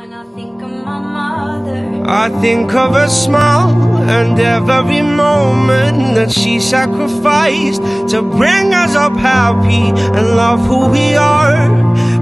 When I think of my mother, I think of her smile and every moment that she sacrificed to bring us up happy and love who we are.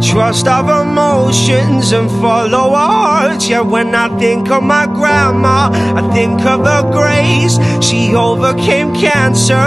Trust our emotions and follow our hearts. Yeah, when I think of my grandma, think of her grace. She overcame cancer,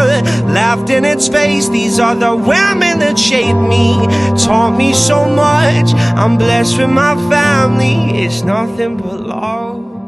laughed in its face. These are the women that shaped me, taught me so much. I'm blessed with my family, it's nothing but love.